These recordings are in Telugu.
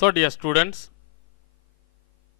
సో డియర్ స్టూడెంట్స్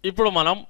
ఇప్పుడు మనం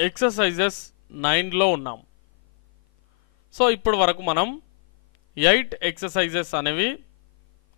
ఎక్సర్సైజెస్ నైన్లో ఉన్నాం. సో ఇప్పటి వరకు మనం ఎయిట్ ఎక్సర్సైజెస్ అనేవి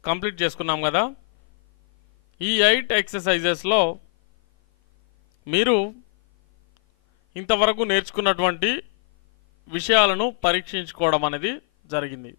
కంప్లీట్ చేసుకున్నాం కదా. ఈ ఎయిట్ ఎక్సర్సైజెస్లో మీరు ఇంతవరకు నేర్చుకున్నటువంటి విషయాలను పరీక్షించుకోవడం అనేది జరిగింది.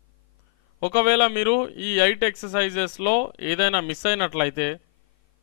ఒకవేళ మీరు ఈ ఎయిట్ ఎక్సర్సైజెస్లో ఏదైనా మిస్ అయినట్లయితే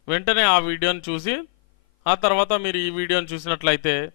వెంటనే ఆ వీడియోని చూసి ఆ తర్వాత మీరు ఈ వీడియోని చూసినట్లయితే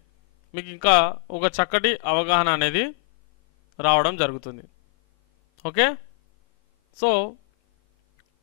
మీకు ఇంకా ఒక చక్కటి అవగాహన అనేది రావడం జరుగుతుంది. ఓకే? సో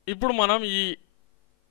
ఇప్పుడు మనం ఈ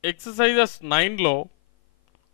ఎక్సర్సైజెస్ నైన్లో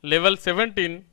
లెవెల్ సెవెంటీన్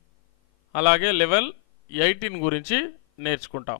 అలాగే లెవెల్ ఎయిటీన్ గురించి నేర్చుకుంటాం.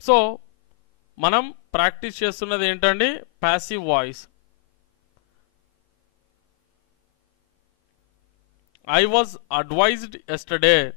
సో మనం ప్రాక్టీస్ చేస్తున్నది ఏంటండి? Passive voice. I was advised yesterday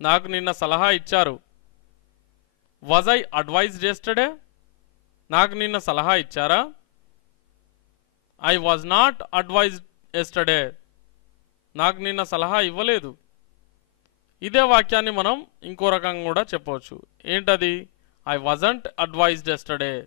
నాకు నిన్న సలహా ఇచ్చారు. వాజ్ ఐ అడ్వైజ్డ్ ఎస్టర్డే నాకు నిన్న సలహా ఇచ్చారా? I was not advised yesterday నాకు నిన్న సలహా ఇవ్వలేదు. ఇదే వాక్యాన్ని మనం ఇంకో రకంగా కూడా చెప్పవచ్చు. ఏంటది? ఐ వాజంట్ అడ్వైజ్డ్ ఎస్టర్డే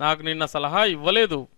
నాకు నిన్న సలహా ఇవ్వలేదు.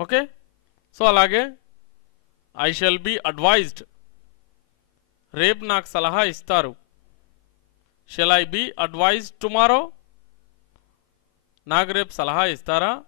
ఓకే సో అలాగే ఐ షెల్ బి అడ్వైజ్డ్ రేపు నాకు సలహా ఇస్తారు. Shall I be advised tomorrow నాకు రేపు సలహా ఇస్తారా?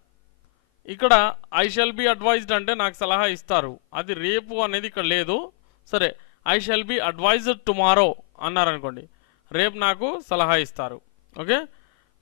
ఇక్కడ ఐ షెల్ బి అడ్వైజ్డ్ అంటే నాకు సలహా ఇస్తారు. అది రేపు అనేది ఇక్కడ లేదు. సరే I shall be advised tomorrow అన్నారనుకోండి. రేపు నాకు సలహా ఇస్తారు. Okay?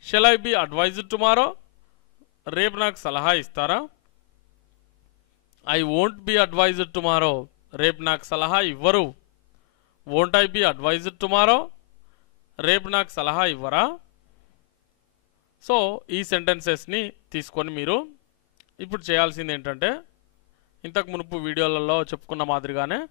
Shall I be advised tomorrow రేపు నాకు సలహా ఇస్తారా? I won't be advised tomorrow రేపు నాకు సలహా ఇవ్వరు. Won't I be advised tomorrow రేపు నాకు సలహా ఇవ్వరా? సో ఈ సెంటెన్సెస్ని తీసుకొని మీరు ఇప్పుడు చేయాల్సింది ఏంటంటే ఇంతకు మునుపు వీడియోలలో చెప్పుకున్న మాదిరిగానే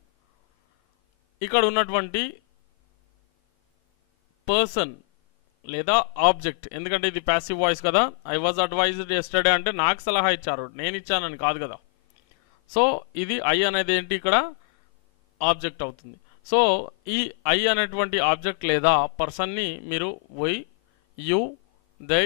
ఇక్కడ ఉన్నటువంటి పర్సన్ లేదా ఆబ్జెక్ట్ ఎందుకంటే ఇది ప్యాసివ్ వాయిస్ కదా. ఐ వాజ్ అడ్వైజ్డ్ ఎస్టర్డే అంటే నాకు సలహా ఇచ్చారు. నేను ఇచ్చానని కాదు కదా. సో ఇది ఐ అనేది ఏంటి ఇక్కడ? ఆబ్జెక్ట్ అవుతుంది. సో ఈ ఐ అనేటువంటి ఆబ్జెక్ట్ లేదా పర్సన్ని మీరు we you they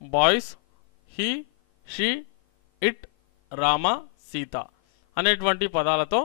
boys he she it Rama Sita అనేటువంటి పదాలతో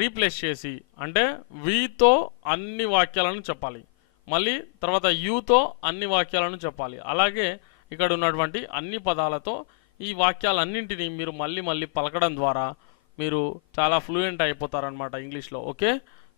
రీప్లేస్ చేసి అంటే వీతో అన్ని వాక్యాలను చెప్పాలి. మళ్ళీ తర్వాత యూతో అన్ని వాక్యాలను చెప్పాలి. అలాగే ఇక్కడ ఉన్నటువంటి అన్ని పదాలతో ఈ వాక్యాలన్నింటినీ మీరు మళ్ళీ మళ్ళీ పలకడం ద్వారా మీరు చాలా ఫ్లూయెంట్ అయిపోతారనమాట ఇంగ్లీష్లో ఓకే?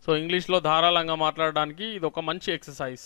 సో ఇంగ్లీష్లో ధారాళంగా మాట్లాడడానికి ఇది ఒక మంచి ఎక్సర్సైజ్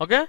ఓకే?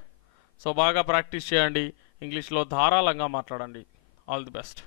సో బాగా ప్రాక్టీస్ చేయండి ఇంగ్లీష్లో ధారాళంగా మాట్లాడండి. ఆల్ ది బెస్ట్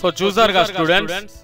సో చూసారుగా స్టూడెంట్స్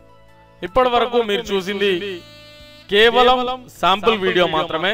ఇప్పటి వరకు మీరు చూసింది కేవలం శాంపుల్ వీడియో మాత్రమే.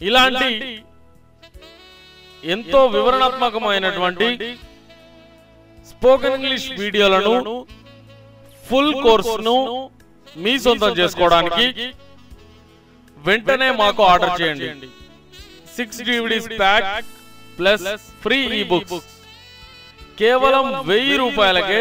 ఇలాంటి ఎంతో వివరణాత్మకమైనటువంటి స్పోకెన్ ఇంగ్లీష్ వీడియోలను ఫుల్ కోర్సును మీ సొంతం చేసుకోవడానికి వెంటనే మాకు ఆర్డర్ చేయండి. Six DVDs pack plus free e books కేవలం వెయ్యి రూపాయలకే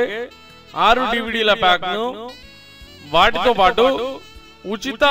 ఆరు డివిడీల ప్యాక్ను వాటితో పాటు ఉచిత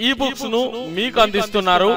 ఈ బుక్స్ను మీకు అందిస్తున్నారు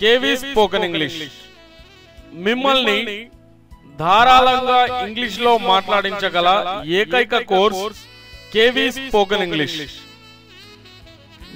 కేవీ స్పోకెన్ ఇంగ్లీష్ మిమ్మల్ని ధారాళంగా ఇంగ్లీష్లో మాట్లాడించగల ఏకైక కోర్స్ కేవీ స్పోకెన్ ఇంగ్లీష్.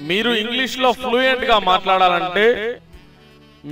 మీరు ఇంగ్లీష్లో ఫ్లూయెంట్గా మాట్లాడాలంటే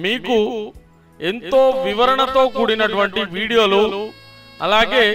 మీకు ఎంతో వివరణతో కూడినటువంటి వీడియోలు అలాగే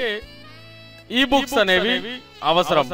ఈ బుక్స్ అనేవి అవసరం.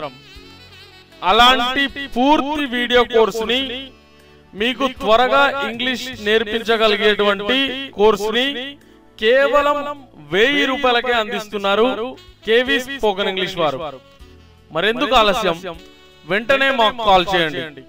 అలాంటి పూర్తి వీడియో కోర్సుని మీకు త్వరగా ఇంగ్లీష్ నేర్పించగలిగేటువంటి కోర్సుని కేవలం వెయ్యి రూపాయలకే అందిస్తున్నారు కేవీ స్పోకెన్ ఇంగ్లీష్ వారు. మరెందుకు ఆలస్యం? వెంటనే మాకు కాల్ చేయండి.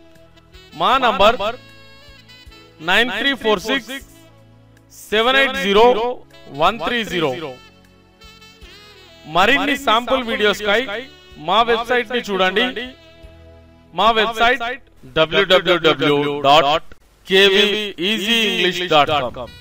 మా number nine three four six seven eight zero one three zero. మరిన్ని శాంపుల్ వీడియోస్ కై మా వెబ్సైట్ని చూడండి. మా website WWW dot dot com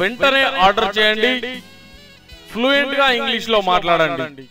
వెంటనే ఆర్డర్ చేయండి. ఫ్లూయెంట్గా ఇంగ్లీష్లో మాట్లాడండి.